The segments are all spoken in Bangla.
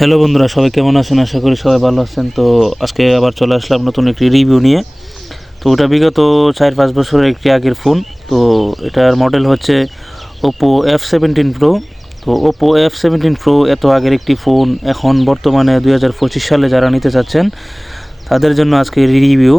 হ্যালো বন্ধুরা, সবাই কেমন আছেন? আশা করি সবাই ভালো আছেন। তো আজকে আবার চলে আসলাম নতুন একটি রিভিউ নিয়ে। তো ওটা বিগত চার পাঁচ বছরের একটি আগের ফোন তো এটার মডেল হচ্ছে ওপো এফ সেভেন্টিন প্রো তো ওপো এফ সেভেন্টিন প্রো এত আগের একটি ফোন এখন বর্তমানে দুই হাজার পঁচিশ সালে যারা নিতে চাচ্ছেন, তাদের জন্য আজকে রিভিউ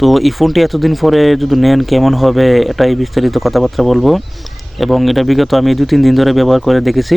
তো এই ফোনটি এতদিন পরে যদি নেন, কেমন হবে এটাই বিস্তারিত কথাবার্তা বলব। এবং এটা বিগত আমি দু তিন দিন ধরে ব্যবহার করে দেখেছি।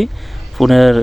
ফোনের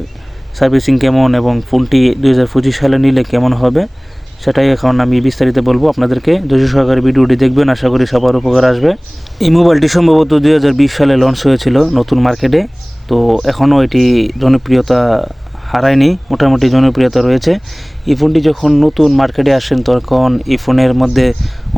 সার্ভিসিং কেমন এবং ফোনটি দুই হাজার পঁচিশ সালে নিলে কেমন হবে, সেটাই এখন আমি বিস্তারিত বলব। আপনাদেরকে ধৈর্য সহকারে ভিডিওটি দেখবেন, আশা করি সবার উপকার আসবে। এই মোবাইলটি সম্ভবত দুই হাজার বিশ সালে লঞ্চ হয়েছিল নতুন মার্কেটে, তো এখনও এটি জনপ্রিয়তা হারায়নি, মোটামুটি জনপ্রিয়তা রয়েছে। এই ফোনটি যখন নতুন মার্কেটে আসেন, তখন এই ফোনের মধ্যে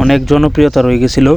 অনেক জনপ্রিয়তা রয়ে গেছিল।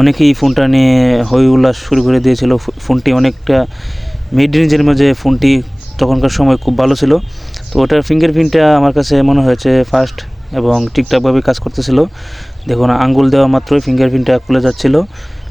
অনেকেই এই ফোনটা নিয়ে হই উল্লাস শুরু করে দিয়েছিল। ফোনটি অনেকটা মিড রেঞ্জের মাঝে ফোনটি তখনকার সময় খুব ভালো ছিল। তো ওটার ফিঙ্গারপ্রিন্টটা আমার কাছে মনে হয়েছে ফার্স্ট এবং ঠিকঠাকভাবে কাজ করতেছিল। দেখুন, আঙ্গুল দেওয়া মাত্রই ফিঙ্গারপ্রিন্টটা খুলে যাচ্ছিল।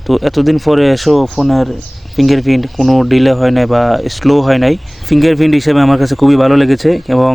তো এতদিন পরে এসেও ফোনের ফিঙ্গারপ্রিন্ট কোনো ডিলে হয় নাই বা স্লো হয় নাই। ফিঙ্গারপ্রিন্ট হিসেবে আমার কাছে খুবই ভালো লেগেছে এবং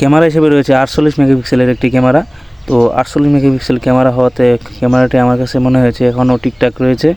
ক্যামেরা হিসেবে রয়েছে আটচল্লিশ মেগাপিক্সেলের একটি ক্যামেরা। তো আটচল্লিশ মেগাপিক্সেল ক্যামেরা হওয়াতে ক্যামেরাটি আমার কাছে মনে হয়েছে এখনও ঠিকঠাক রয়েছে।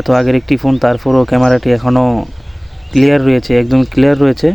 এত আগের একটি ফোন তারপরেও ক্যামেরাটি এখনও ক্লিয়ার রয়েছে, একদম ক্লিয়ার রয়েছে।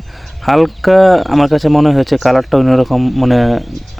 হালকা আমার কাছে মনে হয়েছে কালারটা অন্যরকম মানে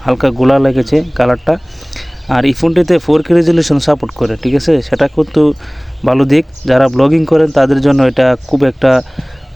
হালকা গোলা লেগেছে কালারটা আর এই ফোনটিতে ফোর কে রেজলিউশন সাপোর্ট করে, ঠিক আছে? সেটা কিন্তু ভালো দিক। যারা ব্লগিং করেন, তাদের জন্য এটা খুব একটা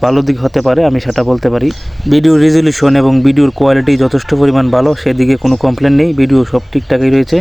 ভালো দিক হতে পারে, আমি সেটা বলতে পারি। ভিডিও রেজলিউশন এবং ভিডিওর কোয়ালিটি যথেষ্ট পরিমাণ ভালো, সেদিকে কোনো কমপ্লেন নেই। ভিডিও সব ঠিকঠাকই রয়েছে।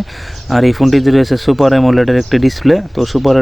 আর এই ফোনটিতে রয়েছে সুপার এমোলেডের একটি ডিসপ্লে তো সুপার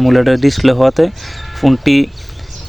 এমোলেডের ডিসপ্লে হওয়াতে ফোনটি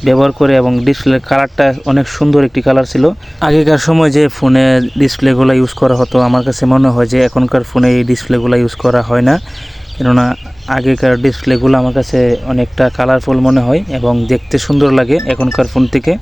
ব্যবহার করে এবং ডিসপ্লের কালারটা অনেক সুন্দর একটি কালার ছিল। আগেকার সময় যে ফোনে ডিসপ্লেগুলো ইউজ করা হতো, আমার কাছে মনে হয় যে এখনকার ফোনে এই ডিসপ্লেগুলো ইউজ করা হয় না। কেননা আগেকার ডিসপ্লেগুলো আমার কাছে অনেকটা কালারফুল মনে হয় এবং দেখতে সুন্দর লাগে এখনকার ফোন থেকে।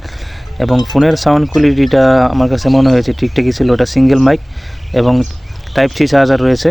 এবং ফোনের সাউন্ড কোয়ালিটিটা আমার কাছে মনে হয়েছে ঠিকঠাকই ছিল, ওটা সিঙ্গেল মাইক এবং টাইপ সি চার্জার রয়েছে।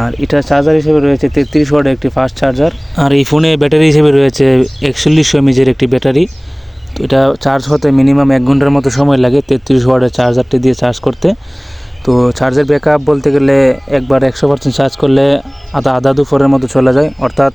আর এটা চার্জার হিসেবে রয়েছে তেত্রিশ ওয়াটের একটি ফাস্ট চার্জার আর এই ফোনে ব্যাটারি হিসেবে রয়েছে একচল্লিশশো এমএজের একটি ব্যাটারি তো এটা চার্জ হতে মিনিমাম এক ঘণ্টার মতো সময় লাগে তেত্রিশ ওয়ার্ডের চার্জারটি দিয়ে চার্জ করতে। তো চার্জের ব্যাকআপ বলতে গেলে একবার একশো পার্সেন্ট চার্জ করলে আধা আধা দুপুরের মতো চলে যায়। অর্থাৎ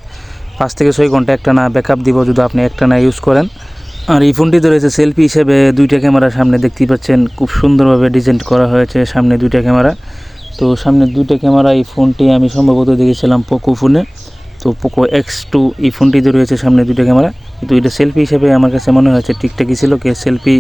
পাঁচ থেকে ছয় ঘণ্টা একটা না ব্যাকআপ দিব যদি আপনি একটা না ইউজ করেন। আর এই ফোনটিতে রয়েছে সেলফি হিসেবে দুইটা ক্যামেরা সামনে দেখতেই পাচ্ছেন, খুব সুন্দরভাবে ডিজাইন করা হয়েছে সামনে দুইটা ক্যামেরা তো সামনে দুইটা ক্যামেরা, এই ফোনটি আমি সম্ভবত দেখেছিলাম পোকো ফোনে তো পোকো এক্স টু এই ফোনটিতে রয়েছে সামনে দুইটা ক্যামেরা। কিন্তু এটা সেলফি হিসেবে আমার কাছে মনে হয়েছে ঠিকঠাকই ছিল, কে সেলফি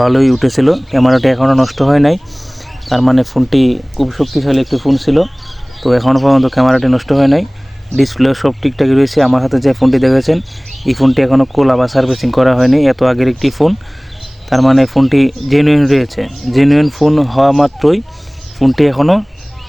ভালোই উঠেছিল। ক্যামেরাটা এখনও নষ্ট হয় নাই। তার মানে ফোনটি খুব শক্তিশালী একটি ফোন ছিল। তো এখনও পর্যন্ত ক্যামেরাটি নষ্ট হয় নাই। ডিসপ্লে সব ঠিকঠাকই রয়েছে। আমার হাতে যে ফোনটি দেখেছেন, এই ফোনটি এখনও কোলা বা সার্ভিসিং করা হয়নি। এত আগের একটি ফোন তার মানে ফোনটি জেনুইন রয়েছে। জেনুইন ফোন হওয়া মাত্রই ফোনটি এখনও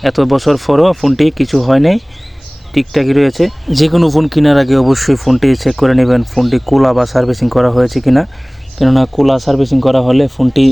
এত বছর পরও ফোনটি কিছু হয় নাই ঠিকঠাকই রয়েছে। যে কোনো ফোন কেনার আগে অবশ্যই ফোনটি চেক করে নেবেন, ফোনটি কোলা বা সার্ভিসিং করা হয়েছে কিনা। কেননা কোলা সার্ভিসিং করা হলে ফোনটি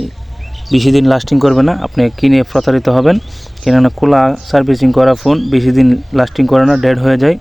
বেশি দিন লাস্টিং করবে না, আপনি কিনে প্রতারিত হবেন। কেননা কোলা সার্ভিসিং করা ফোন বেশি দিন লাস্টিং করে না ডেড হয়ে যায়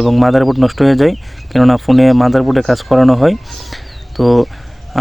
এবং মাদারবোর্ড নষ্ট হয়ে যায়। কেননা ফোনে মাদারবোর্ডে কাজ করানো হয়। তো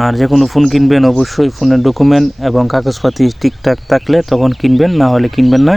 আর যে কোনো ফোন কিনবেন অবশ্যই ফোনের ডকুমেন্ট এবং কাগজপাতি ঠিকঠাক থাকলে তখন কিনবেন, না হলে কিনবেন না।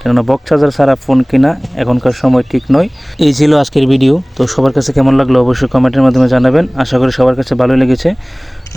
কেননা বক্স চার্জার ছাড়া ফোন কেনা এখনকার সময় ঠিক নয়। এই ছিল আজকের ভিডিও তো সবার কাছে কেমন লাগল অবশ্যই কমেন্টের মাধ্যমে জানাবেন। আশা করি সবার কাছে ভালো লেগেছে।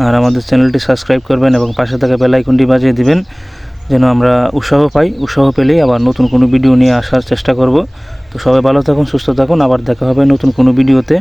আর আমাদের চ্যানেলটি সাবস্ক্রাইব করবেন এবং পাশে থাকা বেল আইকনটি বাজিয়ে দিবেন, যেন আমরা উৎসাহ পাই। উৎসাহ পেলেই আবার নতুন কোনো ভিডিও নিয়ে আসার চেষ্টা করব। তো সবাই ভালো থাকুন, সুস্থ থাকুন। আবার দেখা হবে নতুন কোনো ভিডিওতে